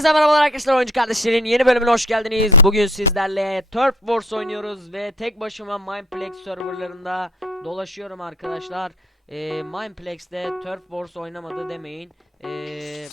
Hepinize merhabalar arkadaşlar oyuncu kardeşlerin yeni bölümüne hoş geldiniz. Bugün sizlerle Turf Wars oynuyoruz ve tek başıma Mineplex serverlarında dolaşıyorum arkadaşlar. Ee, Mineplex'te Turf Wars oynamadı demeyin. Ee,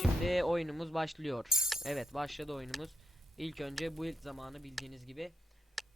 şimdi oyunumuz başlıyor. Evet başladı oyunumuz. İlk önce build zamanı bildiğiniz gibi.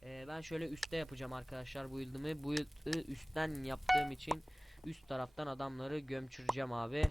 Ee, ben şöyle üstte yapacağım arkadaşlar build'ımı. Build'ı üstten yaptığım için üst taraftan adamları gömçüreceğim abi.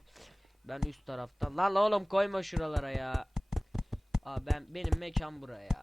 Ben üst taraftan. Lan oğlum koyma şuralara ya. Aa ben benim mekan buraya.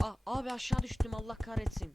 Ah abi aşağı düştüm Allah kahretsin.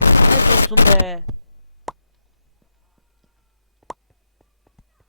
Ne olsun be.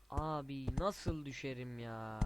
Abi nasıl düşerim ya?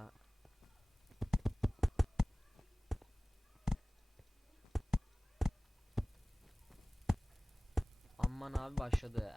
Aman abi başladı.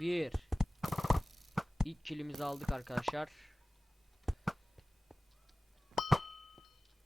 Bir. İlk kilimizi aldık arkadaşlar.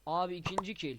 Abi ikinci kill.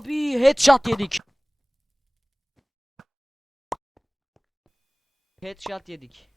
Abi headshot yedik. Headshot yedik.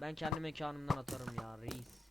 Ben kendi mekanımdan atarım ya reis.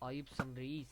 Ayıpsın reis.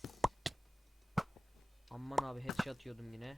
Aman abi headshot yiyordum yine.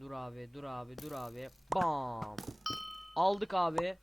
Dur abi, dur abi, dur abi. Bam. Aldık abi.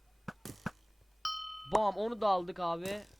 Bam, onu da aldık abi.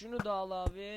Şunu da al abi.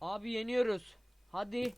Abi yeniyoruz. Hadi.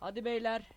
Hadi beyler.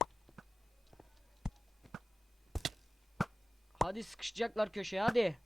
Hadi sıkışacaklar köşeye hadi.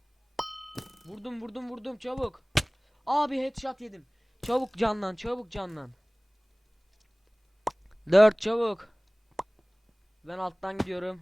Vurdum vurdum vurdum çabuk. Abi headshot yedim. Çabuk canlan çabuk canlan. 4 çabuk. Ben alttan gidiyorum.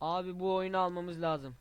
Abi bu oyunu almamız lazım.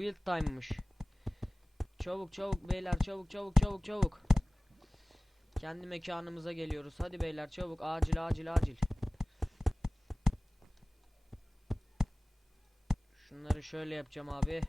Build time'mış. Çabuk çabuk beyler çabuk çabuk çabuk çabuk. Kendi mekanımıza geliyoruz. Hadi beyler çabuk acil acil acil. Şunları şöyle yapacağım abi.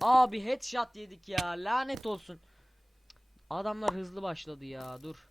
Abi headshot yedik ya lanet olsun. Adamlar hızlı başladı ya dur.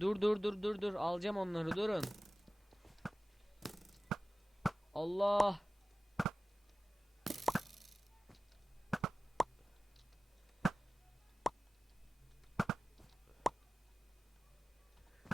Dur dur dur dur dur alacağım onları durun. Allah.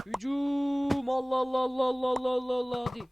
Hücum Allah Allah Allah Allah Allah Allah Allah hadi.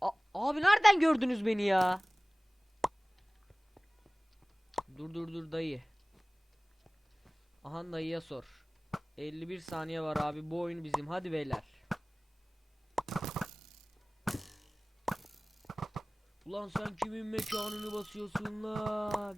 A abi nereden gördünüz beni ya? Dur dur dur dayı. Aha dayıya sor. 51 saniye var abi bu oyun bizim hadi beyler. Ulan sen kimin mekanını basıyorsun lan?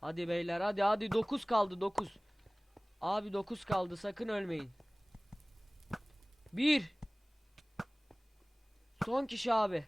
Hadi beyler hadi hadi 9 kaldı 9. Abi 9 kaldı sakın ölmeyin. 1 Son kişi abi.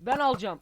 Ben alacağım.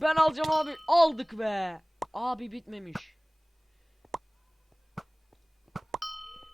Ben alacağım abi. Aldık be. Abi bitmemiş.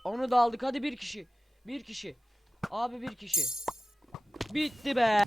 Onu da aldık. Hadi bir kişi. Bir kişi. Abi bir kişi. Bitti be.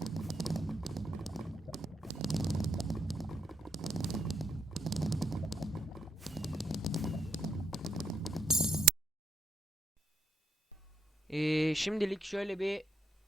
Ee, şimdilik şöyle bir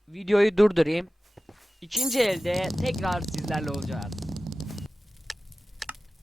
videoyu durdurayım. İkinci elde tekrar sizlerle olacağız.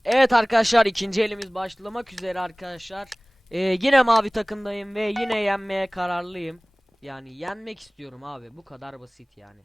Evet arkadaşlar ikinci elimiz başlamak üzere arkadaşlar. Ee, yine mavi takımdayım ve yine yenmeye kararlıyım. Yani yenmek istiyorum abi. Bu kadar basit yani.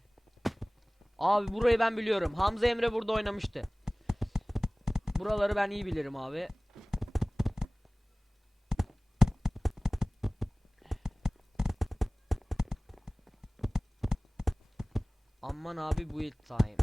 Abi burayı ben biliyorum. Hamza Emre burada oynamıştı. Buraları ben iyi bilirim abi. Aman abi build time.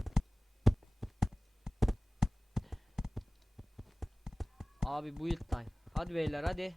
Abi build time. Hadi beyler hadi.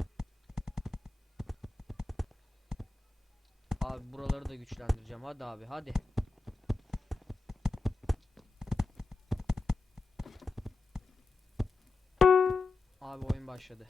Abi buraları da güçlendireceğim. Hadi abi hadi. Abi oyun başladı.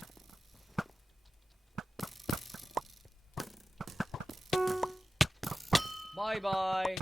Bay bay.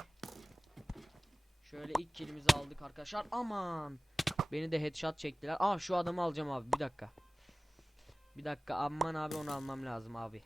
Şöyle ilk kilimizi aldık arkadaşlar. Aman. Beni de headshot çektiler. Aa şu adamı alacağım abi. Bir dakika. Bir dakika. Aman abi onu almam lazım abi.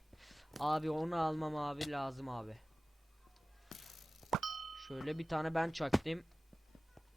Abi onu almam abi lazım abi. Şöyle bir tane ben çaktım.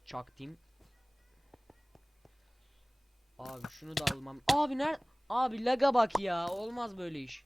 Çaktım. Abi şunu da almam. Abi ner? Abi laga bak ya. Olmaz böyle iş.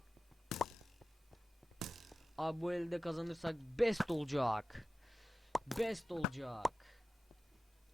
Abi bu elde kazanırsak best olacak. Best olacak.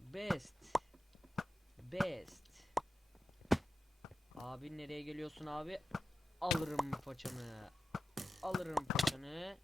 Best. Best. Abi nereye geliyorsun abi? Alırım façanı. Alırım façanı.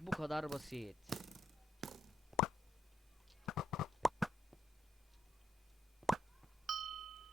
Bu kadar basit.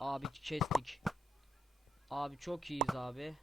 Abi kestik. Abi çok iyiyiz abi.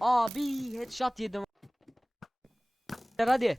Abi headshot yedim. Hadi.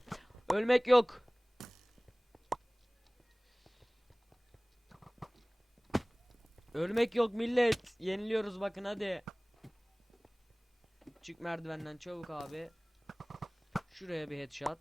Ölmek yok. Ölmek yok millet. Yeniliyoruz bakın hadi. Çık merdivenden çabuk abi. Şuraya bir headshot.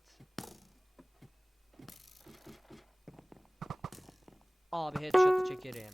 Abi headshot'ı çekerim.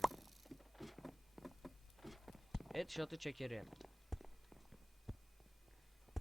Headshot'ı çekerim.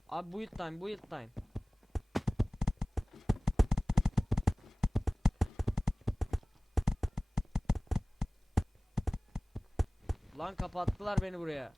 Abi build time, build time. Lan kapattılar beni buraya.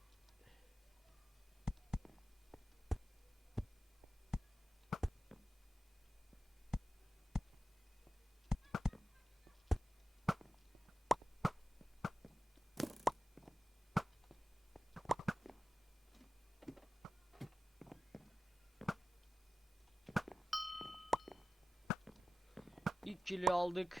Kili aldık.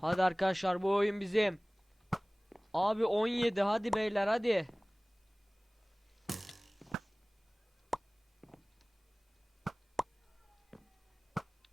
Hadi arkadaşlar bu oyun bizim. Abi 17 hadi beyler hadi.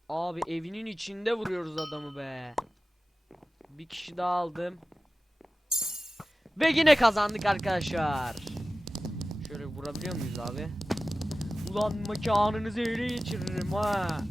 Abi evinin içinde vuruyoruz adamı be. Bir kişi daha aldım. Ve yine kazandık arkadaşlar. Şöyle vurabiliyor muyuz abi? Ulan mekanınızı ele geçiririm ha.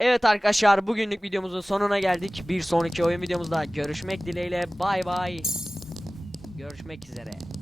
Evet arkadaşlar bugünlük videomuzun sonuna geldik. Bir sonraki oyun videomuzda görüşmek dileğiyle. Bay bay. Görüşmek üzere.